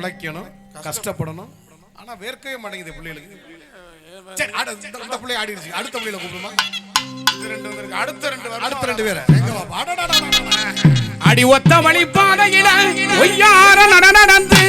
உழைக்கணும் கஷ்டப்படணும். ஆனா வேர்க்கவே மாட்டேங்குது பிள்ளைகளுக்கு. சரி இந்த- பிள்ளை ஆடிடுச்சு. அடுத்த பிள்ளையில கூப்பிடுமா? அடுத்த ரெண்டு அடுத்த ரெண்டு பேரை. அடி ஒத்த வழி பாதையில ஒய்யார நட நடந்து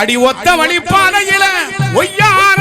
அடி ஒத்த வழி பாதையில ஒய்யார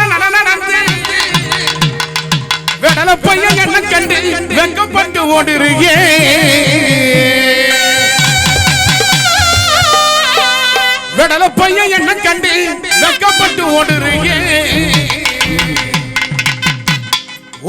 விடல பையன் என்ன கண்டு வெக்கப்பட்டு ஓடுறியே. விடல பையன் என்ன கண்டு வெக்கப்பட்டு ஓடுறியே.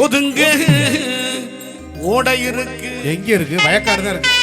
ஒதுங்க ஓட இருக்கு எங்க இருக்கு? வயக்காடு தான் இருக்கு.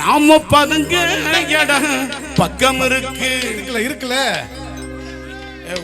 நாம பதுங்க இடம் பக்கம் இருக்கு இருக்குல்ல. இருக்குல்ல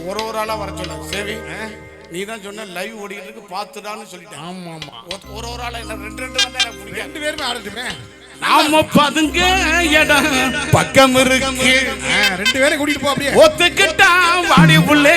ஒரு ஒரு ஆளா வர சொல்ல சேவி. நீ தான் சொன்ன லைவ் ஓடிட்டு இருக்கு பாத்துடான்னு சொல்லிட்டேன். ஆமா ஆமா ஒரு- ஒரு ஆளா என்ன ரெண்டு ரெண்டு வந்தா எனக்கு பிடிக்காது ரெண்டு பேருமே ஆடட்டுமே. நாம பதுங்க இடம் பக்கம் இருக்கு. ரெண்டு பேரை கூட்டிட்டு போ அப்படியே. ஒத்துக்கிட்டா வாடி புள்ளே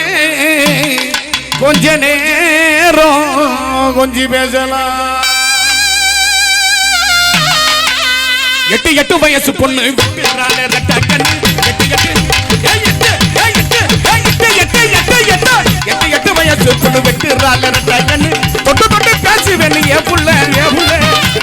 கொஞ்ச நேரம் கொஞ்சி பேசலாம். எட்டு எட்டு வயசு பொண்ணு வெட்டுறாளே ரெட்ட கண்ணு. எட்டு எட்டு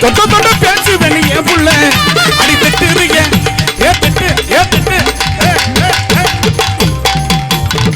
தொட்ட தொட்ட பேசி வேணு ஏ புள்ள. அடி திட்டுறீங்க ஏ. திட்டு ஏ திட்டு ஏ, ஏ, ஏ.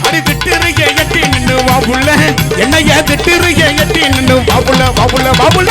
அடி திட்டுறீங்க எட்டி நின்று வா புள்ள. என்ன என்னைய திட்டுறீங்க எட்டி நின்று வா புள்ள வா புள்ள வா புள்ள.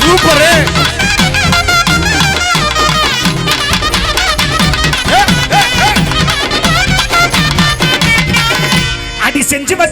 சூப்பரு.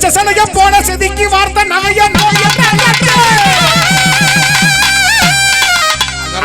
செஞ்சு வச்ச போல செதுக்கி வார்த்த நாய நாய நாயத்தே.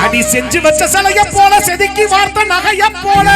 அடி செஞ்சு வச்ச சிலைய போல செதுக்கி வார்த்த நகைய போல.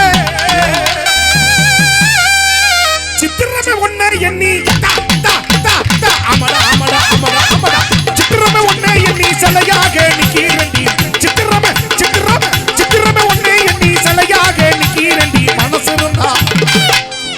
சித்திரமே ஒண்ணு எண்ணி தா, தா, தா, தா. அமரா அமரா அமரா அமரா சித்திரமே ஒண்ணு எண்ணி சிலையாக நிக்கிறண்டி சித்திரமே சித்திரமே சித்திரமே ஒண்ணு எண்ணி சிலையாக நிக்கிறண்டி மனசு இருந்தா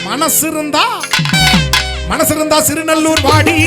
மனசு இருந்தா. மனசிருந்தா சிறுநல்லூர் வாடி.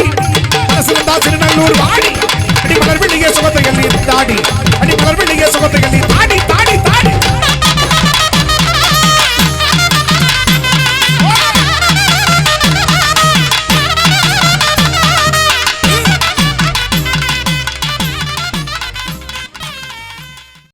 மனசிருந்தா சிறுநல்லூர் வாடி. அடி மலர் வெளியே சுகத்தை எண்ணி